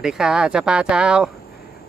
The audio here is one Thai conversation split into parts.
วัสดีค่ะเจ้าป้าเจ้า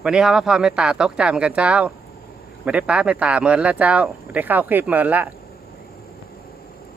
วันนี้ครับว่าพอไม่ตาตกใจเหมือนกันเจ้าไม่ได้ป้าไม่ตาเหมือนแล้วเจ้าไม่ได้เข้าคลิปเหมือนละ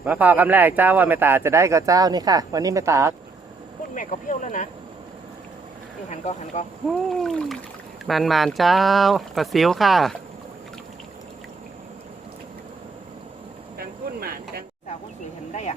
ว่าพอกำแรกเจ้าว่าไม่ตาจะได้ก็เจ้านี่ค่ะ วันนี้ไม่ตาพูดแม่ก็เพี้ยวแล้วนะนี่หันก็หันก็มันมานๆเจ้าปลาซิวค่ะกันกุ้นมากันสาวคนสวยหันได้อะ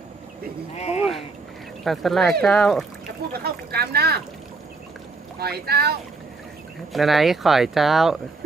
แหมปลาสลากเจ้าจะพูดไปเข้าโปรแกรมนะ หอยเจ้านันไหนข่อยเจ้า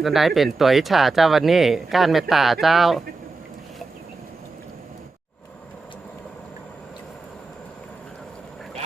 นันไหนเป็นตัวอิจฉาเจ้าวันนี้ก้านไม่ตาเจ้า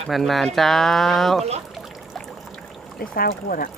มันมานๆเจ้า ได้สาวขวดอะ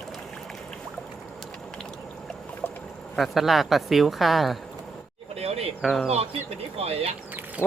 ปลาสลากปลาซิวค่ะเดี๋ยวนี่เออ พอคิดเป็นนี้ก่อยอะ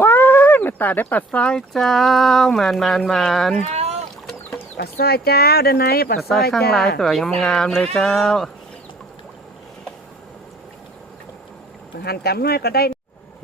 ว้ายไม่ตาได้ปลาสร้อยเจ้า มันมันมันปลา สร้อยเจ้าด้านในปปลาลาสสร้ร้ออยยข้างเจ้าลายสวยงามๆเลยเจ้า หันกำน้อยก็ได้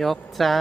ยกเจ้า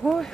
โอ้ย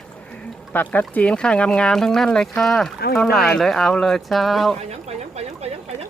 ปากกระจีนค่ะงามๆทั้งนั้นเลยค่ะเอาอีกเท่าไหร่หน่อยเลยเอาเลยเจ้า ไปยังไปยังไปยังไปยังไปยัง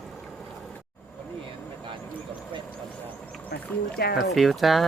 วันนี้ไม่ตายที่นี่กับแปะกับซอปลาซิวเจ้าปลาซิวเจ้า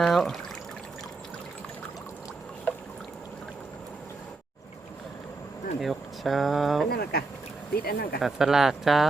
ยกเจ้าอันนั้นละกะติดอันนั้นกะปลาสลากเจ้า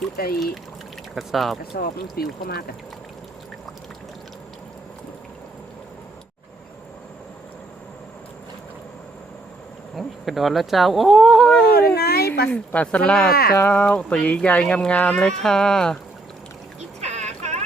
ติดไอ้กระสอบกระสอบมันปิวเข้ามากะโอ้ยกระโดดแล้วเจ้า โอ้โอ้ยด้านในปลาปลาสลากเจ้า ตัวใหญ่ๆงามๆเลยค่ะอิจฉาค่ะ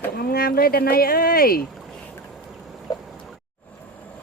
ตัวงามๆเลยด้านในเอ้ย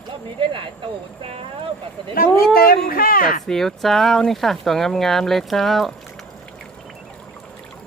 รอบนี้ได้หลายโตเจ้าปัสสาวะ เรานี่เต็มค่ะปลาซิวเจ้านี่ค่ะ ตัวงามๆเลยเจ้า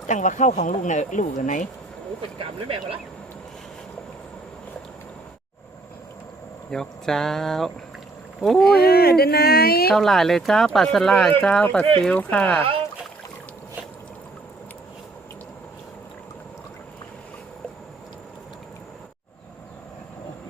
จังว่าเข้าของลูกไหนลูกอันไหนโอ้เป็นกรรมเลยแม่มาละยกเจ้าโอ้เอยอด้านในเท่าไหร่เลยเจ้าปลาสลากเจ้าปลาซิวค่ะ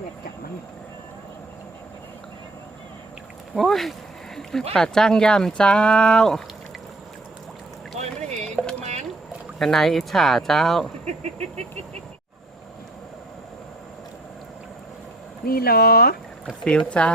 อยากจับมัน โอ้ยปลาจ้างย่ำเจ้าคอยไม่ได้เห็นดูมันอันไหนอิจฉาเจ้า นี่เหรอปลาซิวเจ้า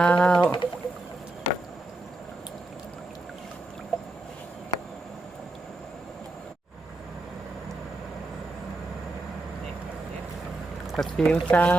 ปลาซิวเจ้า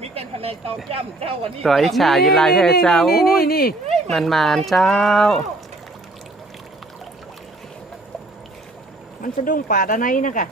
มีแต่ทะ เลเตาจ้ำเจ้าวันนี้ตัวอิจฉาอยู่ไรให้เจ้านี่นี่นี่มันมานเจ้า มันสะดุ้งป่าด้านในนะกะ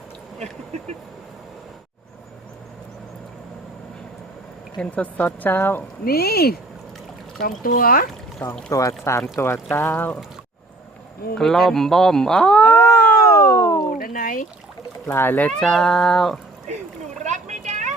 เป็นสดๆเจ้า นี่สองตัวสองตัวสามตัวเจ้างูกล่มบ่มอ้อโอ้วด้านในหลายเลยเจ้า หนูรับไม่ได้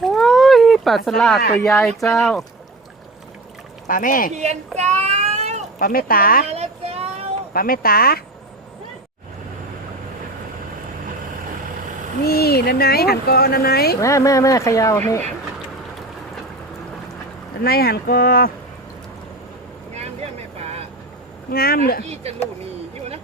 โอ้ยปลาสลากตัวใหญ่เจ้าป่าแม่เขียนเจ้าป่าแม่ตามาแล้วเจ้าป่าแม่ตา นี่ด้านในหันกอด้านในแม่แม่แม่เขยาวนี่ด้านในหันกองามเรียกแม่ป่างามเลยอีจะลูนี่ที่วะนะ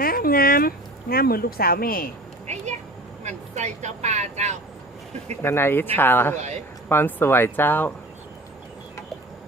งามงามงามเหมือนลูกสาวแม่ไอ้ยะมันใส่เจ้าป่าเจ้า ด้านในอิจฉาสวยความสวยเจ้า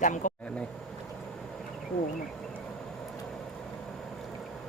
จำก็อันนี้โอ้มา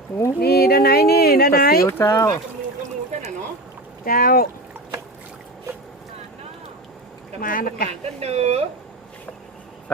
โอ้โหนี่ด้านในนี่ด้านในปลาซิวเจ้ากระมูกระมูแค่น่ะเนาะเจ้าแต่มาพอละกะหก็เด้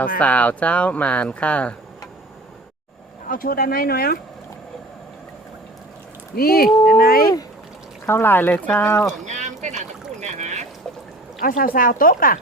อสาวๆเจ้าหมานค่ะ เอาโชว์ด้านในหน่อยเอะนี่ด้านในเข้าหลายเลยเจ้า เอาสาวๆโต๊ะอะ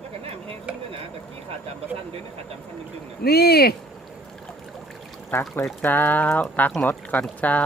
แล้วก็น้ำแห้งขึ้นด้วยนะแต่กี้ขาดจำประสั้นด้วยนะขาดจำสั้นนิดนึงนะนี่ตักเลยเจ้า ตักหมดก่อนเจ้า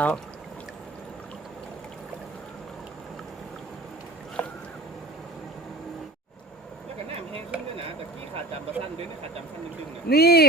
แล้วก็น้ำแห้งขึ้นด้วยนะแต่กี้ขาดจำประสั้นด้วยนะขาดจำสั้นนิดนึงนะ นี่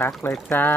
ตักเลยเจ้า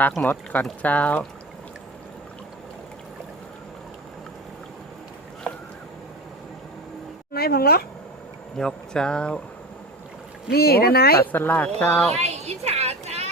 ตักหมดก่อนเจ้า นพังเหรอยกเจ้านี่โอ้ด้านในตัดสลากเจ้า โอ้ยอิจฉาเจ้า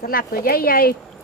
สลักตัวใหญ่ๆ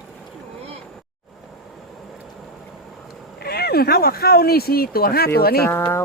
อื้อเขาก็เข้านี่สี่ตัวห้าตัวนี่เจ้า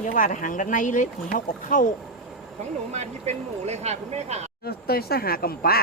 อย่าว่าแต่หางด้านในเลยของเขาก็เข้าของหนูมาที่เป็นหมูเลยค่ะคุณแม่ค่ะ ตัวสหกำป้า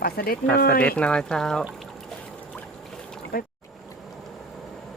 ปลาเสด็จตัน้ดอเสย ด็จน้อยเจ้า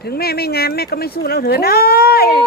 ถึงแม่ไม่งามแม่ก็ไม่สู้เราเถอะนะ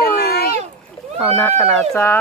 ด้านในเอานักขนาดเจ้า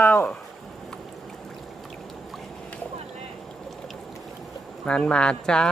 มันมาเจ้า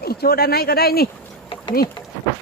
นี่โชว์ด้านในก็ได้นี่ นี่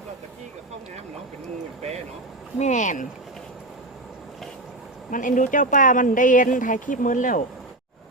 เราตะกี้กับข้าวงามเนาะเป็นหมูเป็นแป้เนาะแม่น มันเอ็นดูเจ้าป้ามันได้เอ็นถ่ายคลิปเหมือนแล้ว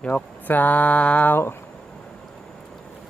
ยกเจ้า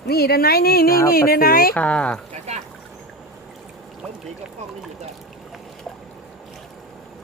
นี่ด้านในนี่นี่นี่เจ้ด้านในปลสิวค่ะจ้าจ้าเริ่มสีกับข้าวนี่อยู่จ้ะ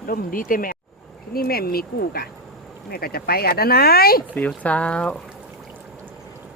ดมดีแต่แม่ที่นี่แม่มีกู้กะ แม่ก็จะไปอะด้านในสิวเจ้า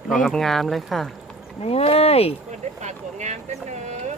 ลองงามๆเลยค่ะนายเอ้ยเปิดได้ปลาตัวงามเต้นเนอะ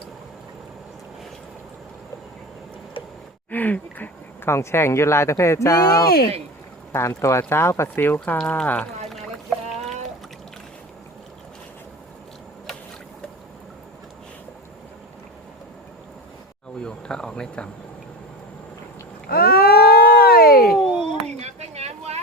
ของแช่งอยูลายตะเพศเจ้านี่เก่งสามตัวเจ้าปลาซิวค่ะลายมาแล้วจ้าเอาอยู่ถ้าออกในจเอ้ยโอ้ยงามก็งามว่ะ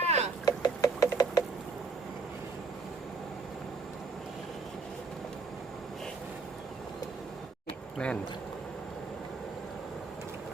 ำแน่น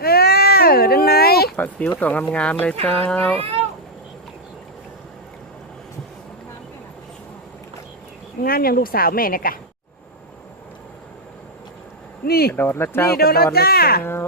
เออด้านใน ปลาซิวตัวงามๆเลยเจ้า งามอย่างลูกสาวแม่เนี่ยกะ นี่กระโดดแล้วเจ้านี่โดนแล้วกระจ้าเจ้า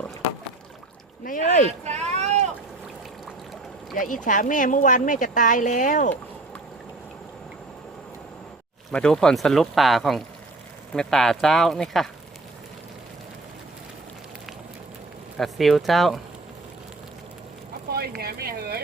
นายเอ้ยเจ้าอย่าอิจฉาแม่เมื่อวานแม่จะตายแล้ว มาดูผลสรุปป่าของเมตตาเจ้านี่ค่ะปลาซิวเจ้า เอาปล่อยแหแม่เฮ้ย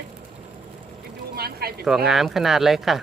ไปดูมันใครเป็นตัวงามขนาดเลยค่ะ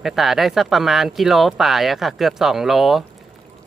เมตตาได้สักประมาณกิโลป่ายอะค่ะ เกือบสองโล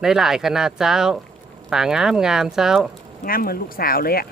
ได้หลายขนาดเจ้าป่างามงามเจ้า งามเหมือนลูกสาวเลยอะ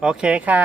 โอเคค่ะ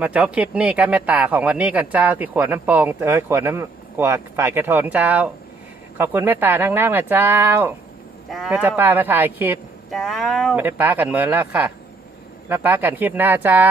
มาจบคลิปนี้กันเมตตาของวันนี้กันเจ้าที่ขวดน้ำโปงเอ้ยขวดน้ำขวดฝ่ายกระทนเจ้า ขอบคุณเมตตานั่งนั่งนะเจ้าเจ้าเพื่อจะป้ามาถ่ายคลิป เจ้าไม่ได้ป้ากันเหมือนแล้วค่ะ แล้วป้ากันคลิปหน้าเจ้า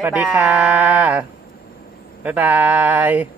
สวัสดีค่ะ บ๊ายบาย